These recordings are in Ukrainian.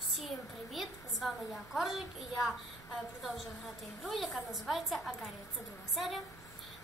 Всім привіт! З вами я Коржик і я е, продовжую грати ігру, яка називається Агарія. Це друга серія.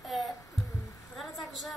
Е, зараз так вже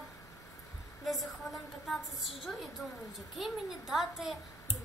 десь хвилин 15 сиджу і думаю, який мені дати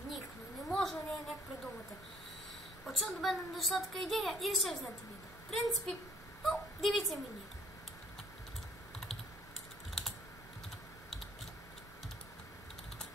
нік. Ну, не можу ніяк придумати. От що до мене дійшла така ідея і все зняти відео. В принципі, ну, дивіться мені.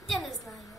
Я не знаю.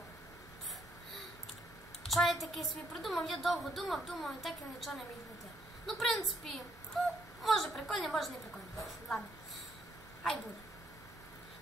Таке собі придумав, я довго думав, думав, і так і нічого не міг знайти. Ну, в принципі, ну, може прикольно, може не прикольно. Ладно, хай буде.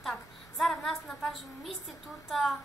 Так, зараз в нас на першому місці тут а,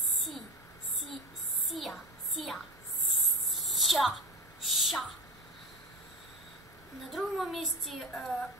Сі. Сі. Сія. Сія. Ща. Ща. На другому місці, е,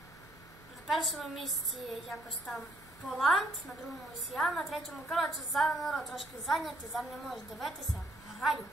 на першому місці якось там Поланд, на другому Сія, на третьому, коротше, зараз народ трошки зайнятий, зараз не можеш дивитися, граю.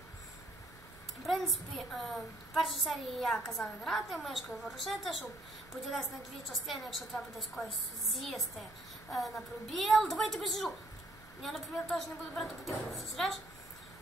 Принципі, е, в першій серії я казав грати, мишкою ворушити, щоб поділитися на дві частини, якщо треба десь когось з'їсти е, на пробіл. Давай тобі сижу. Я на пробіл теж не буду брати, бо ти зреш.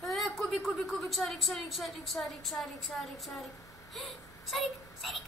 Е, кубик, кубик, кубик, шарик, шарик, шарик, шарик, шарик, шарик, шарик. Шарик, шарик.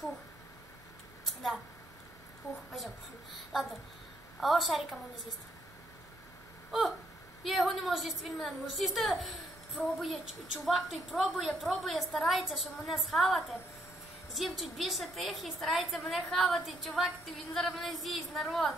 Фух. Да. Фух, пойдем. Ладно. О, шарика можна з'їсти. О, я його не можу з'їсти, він мене не може з'їсти. Пробує, чувак той пробує, пробує, старається, щоб мене схавати. З'їв чуть більше тих і старається мене хавати. Чувак, ти він зараз мене з'їсть, народ.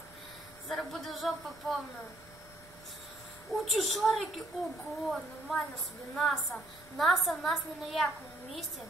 Зараз буде жопа повна. У ці шарики, ого, нормально собі, НАСА. НАСА в нас не на якому місці.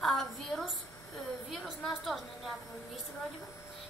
А вірус, е, вірус у нас теж не на якому місці, вроді би.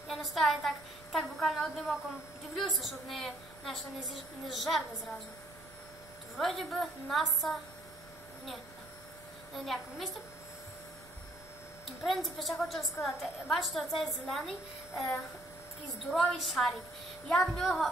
Я не стаю так, так буквально одним оком дивлюся, щоб не, що не, зіж- не зжерли зразу. То вроді би НАСА. Ні, не на якому місці. В принципі, ще хочу сказати, бачите, оцей зелений е, такий здоровий шарик. Я в нього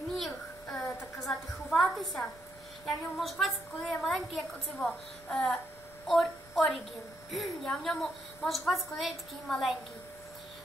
міг, е, так казати, ховатися. Я в ньому можу ховатися, коли я маленький, як оцей е, Орігін. Я в ньому можу ховатися, коли я такий маленький.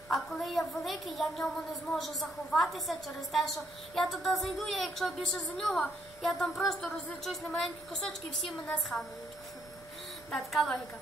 А коли я великий, я в ньому не зможу заховатися через те, що я туди зайду, я якщо більше за нього, я там просто розлічусь на маленькі кусочки і всі мене схавають. Да, така логіка.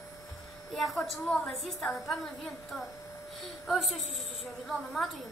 Я хочу лола з'їсти, але певно він то. О, все, все, все, все, від лола матую.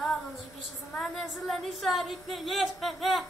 А, лол вже більше за мене. Зелений шарик, не їж мене.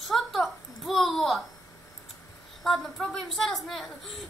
Що? Ладно, пробуємо ще раз. Не...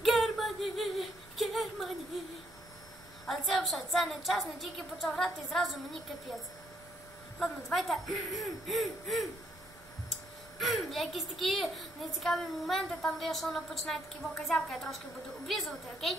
Германі, Германі. Але це взагалі, це не чесно, тільки почав грати і зразу мені капець. Ладно, давайте. Якісь такі нецікаві моменти, там, де якщо воно починає такі боказявки, я трошки буду обрізувати, окей?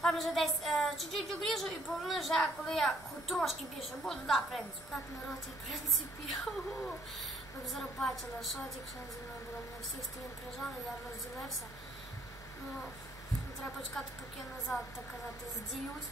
Там вже десь е, чуть-чуть обріжу і поверну вже, коли я трошки більше буду, да, в принципі. Так, народ, я, в принципі. ви б зараз бачили, що тільки що зі мною було. Мене всіх сторін прижали, я розділився. Ну, треба почекати, поки я назад, так казати, зділюсь.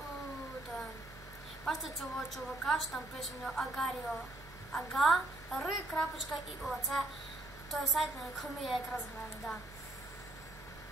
О, да. Бачите цього чувака, що там пише в нього Агаріо. Ага, Р, крапочка і О. Це той сайт, на якому я якраз граю, да.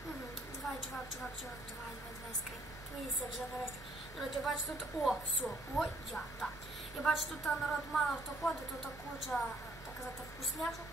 Мгм. Давай, чувак, чувак, чувак, давай, давай, давай, скрипися вже нарешті. Я бачу тут, о, все, о, я, так. Я бачу, тут народ мало хто ходить, тут куча, так казати, вкусняшок.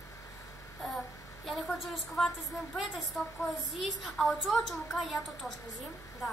Е, я не хочу ризикувати з ним битись, то когось з'їсть, а оцього чувака я то точно з'їм, да.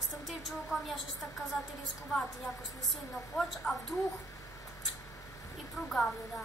З тим тим чуваком я щось так казати ризикувати якось не сильно хочу, а вдруг і прогавлю, да.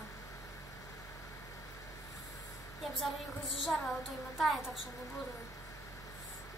Я б зараз його зжерла, але той мотає, так що не буду.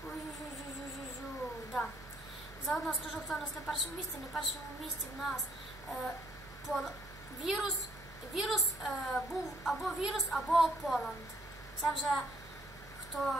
Ой-ой-ой-ой-ой-ой, да. Заодно скажу, хто у нас на першому місці. На першому місці в нас е, пол... вірус, вірус е, був або вірус, або Поланд. Це вже хто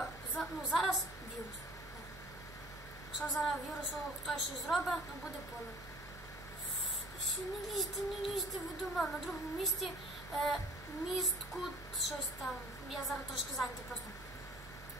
ну, зараз вірус. Якщо зараз вірусу хтось щось зробить, то буде Поланд. Не лізьте, не лізьте, ви до. На другому місці е, міст Кут, щось там. Я зараз трошки зайнятий просто.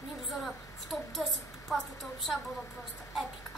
Мені б зараз в топ-10 попасти, то взагалі було просто епік.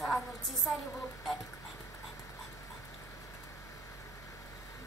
Реально в цій серії було б епік, епік, епік, епік, епік.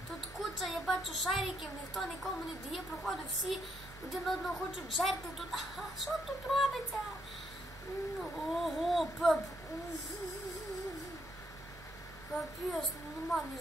Тут куча, я бачу шариків, ніхто нікому не дає проходу, всі один одного хочуть жерти тут. Ага, що тут робиться? Ого, пеп. Капець, ну нема ні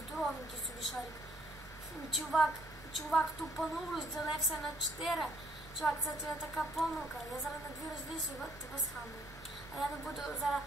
собі шарик. Чувак, чувак тупанув, розділився на 4. Чувак, це твоя така помилка. Я зараз на дві розділюся і тебе схамую. А я не буду зараз.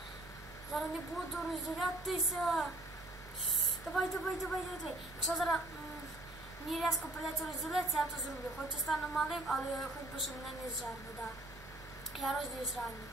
Зараз не буду розділятися. Давай, давай, давай, давай. Якщо зараз мені різко прийдеться розділитися, я то зроблю. Хоч я стану малим, але хоч би що мене не зжерли, да. Я розділюсь реально.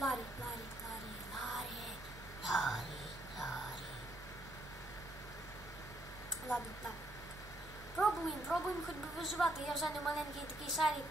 Ларі, Ларі, Ларі, Ларі, Ларі, Ларі. Ладно, так. Пробуємо, пробуємо хоч би виживати. Я вже не маленький такий шарик.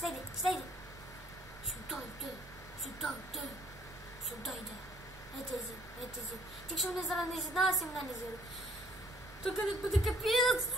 Сюди йди, сюди. Сюди йди, сюди йди. Сюди йди. Это зім, это зім. Тільки що вони зараз не з'єдналися, мене не з'їли. Тільки не буде капець.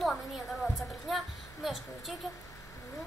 Можна, ні, народ, це брехня. Мишкою тільки. Мгм.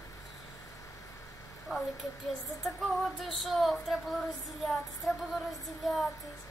Але капець, до такого дійшов, треба було розділятись, треба було розділятись.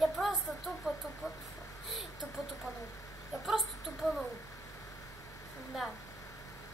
Я просто тупо, тупо, тупо тупанув. Я просто тупанув. Да.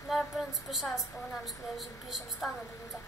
Да, в принципі, ще раз погнемо, коли я вже більшим стану, буду так.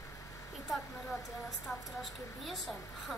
І так, народ, я став трошки більшим.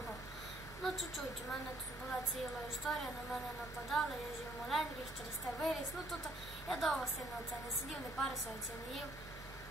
Ну, чуть-чуть. У мене тут була ціла історія, на мене нападали, я жив маленький, через те виріс. Ну тут я довго сильно це не сидів, не парився, це не їв.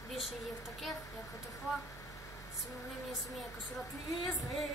Більше їв таких, як отихо. Вони мені самі якось рот лізли.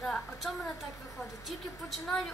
Да. А чому мене так виходить? Тільки починаю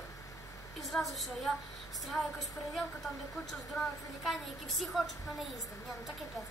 і зразу все. Я стригаю якусь переділку, там де куча здорових вилікань, які всі хочуть мене їсти. Ні, ну так і п'ять.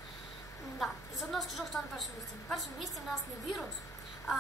Да. І заодно скажу, хто на першому місці. На першому місці в нас не вірус, а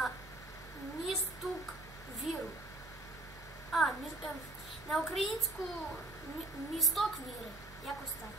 містук віру. А, мі, е, на українську місток віри. Якось так.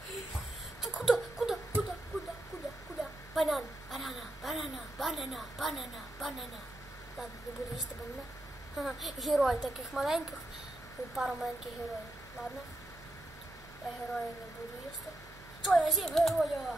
Ти куди? Куди? Куди? Куди? Куди? Куди? Банан, банана, банана, банана, банана, банана. Ладно, не буду їсти банана. Герой таких маленьких. Пару маленьких героїв. Ладно. Я героя не буду їсти. Що я з'їв героя?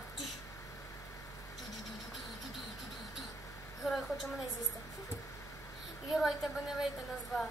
Герой хоче мене з'їсти. Герой тебе не вийде на два.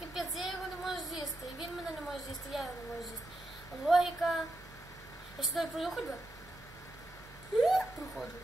Капець, я його не можу з'їсти. І він мене не може з'їсти, я його не можу з'їсти. Логіка. Я сюди? Е, Проходжу.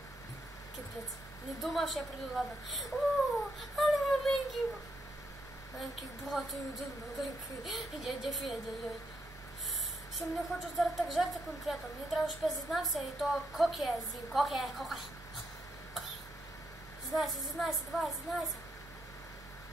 Капець. Не думав, що я прийду, ладно. О, але маленький. Маленьких багато і один маленький. Дядя Федя, йой. Що мене хочуть зараз так жерти конкретно. Мені треба, щоб я зізнався, і то коки я з'їв. Коки, коки. Зізнайся, зізнайся, давай, зізнайся.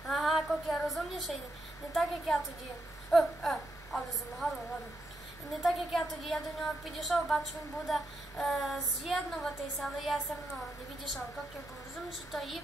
Ага, коки я розумніший. Не так, як я тоді. Е, е, але замагало, ладно. Не так, як я тоді, я до нього підійшов, бачу, він буде е, з'єднуватися, але я все одно не відійшов. Коки я був розумніший, то і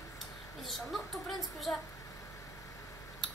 відійшов. Ну, то, в принципі, вже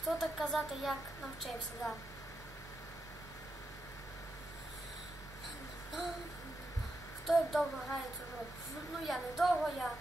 хто так казати, як навчився, так. Да. Хто як довго грає цю гру? Ну я не довго, я.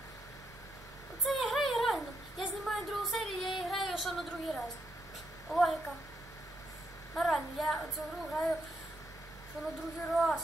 Це я граю реально. Я знімаю другу серію, я її граю що на другий раз. Логіка. Реально, я цю гру граю що на другий раз.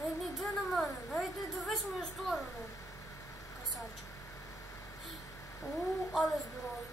Навіть не йди на мене, навіть не дивись в мою сторону. Красавчик. У, але здоровий.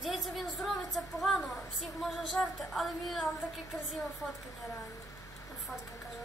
Здається, він здоровий, це погано, всіх може жерти, але він але таке красиве фоткання реально. Ну, Фотка кажу.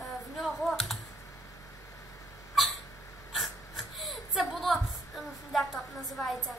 Е, в нього це було, як то називається,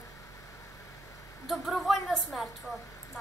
добровольна смерть. О, да.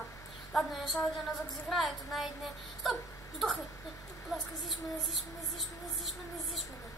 Ладно, я ще один разок зіграю, то навіть не. Стоп! Здохни! Будь ласка, з'їж мене, з'їж мене, з'їж мене, з'їж мене, з'їж мене.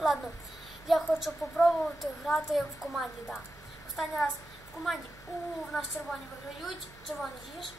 Ладно, я хочу попробувати грати в команді. Да. Останній раз в команді у в нас червоні виграють, червоні їж.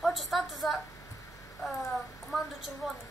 Хочу стати за е, команду червоних.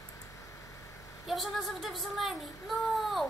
Я вже назавжди в зеленій. No!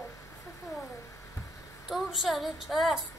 То взагалі не чесно.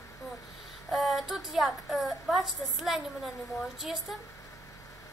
Е, тут як, е, бачите, зелені мене не можуть їсти.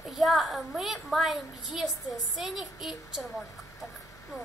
Я, е, ми маємо їсти синіх і червоних. Так, ну.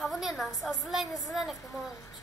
А вони нас, а зелені зелених не можуть.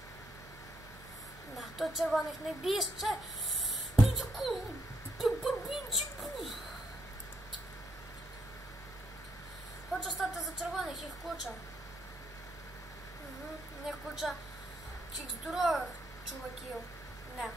Да, тут червоних. Ну, таку, побінчику. Хочу стати за червоних, їх куча. Угу. Них куча цих здорових чуваків. Не.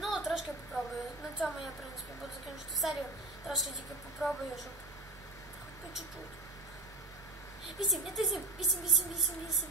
Ну, трошки попробую. На цьому я, в принципі, буду закінчити серію. Трошки тільки попробую, щоб хоч по чуть-чуть. Вісім, я тисім, вісім, вісім, вісім, вісім.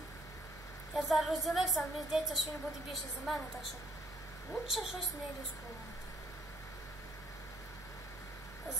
Я зараз розділився, але мені здається, що він буде більше за мене, так що лучше щось не ризикувати.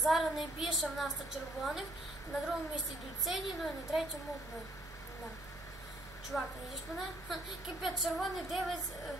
Зараз найбільше в нас тут червоних, на другому місці йдуть сині, ну і на третьому ми. Чувак, їдеш мене? Ха, Кипець червоний дивиться е,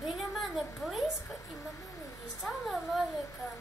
біля мене близько і мене не їсть. Але логіка.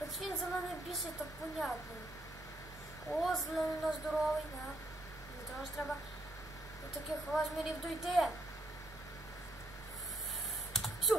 От він за мене більше, то понятно. О, нас здоровий, да. До того треба до таких розмірів дойти. Все.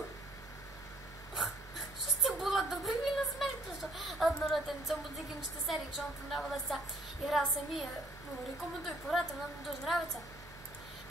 Щось це була добровільна смерть, ладно, роти, на цьому закінчити серію. Якщо вам понравилася ігра самі, ну, рекомендую пограти, вона мені дуже подобається.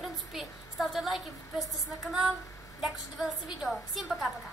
Принципі, ставте лайки, підписуйтесь на канал. Дякую, що дивилися відео. Всім пока-пока.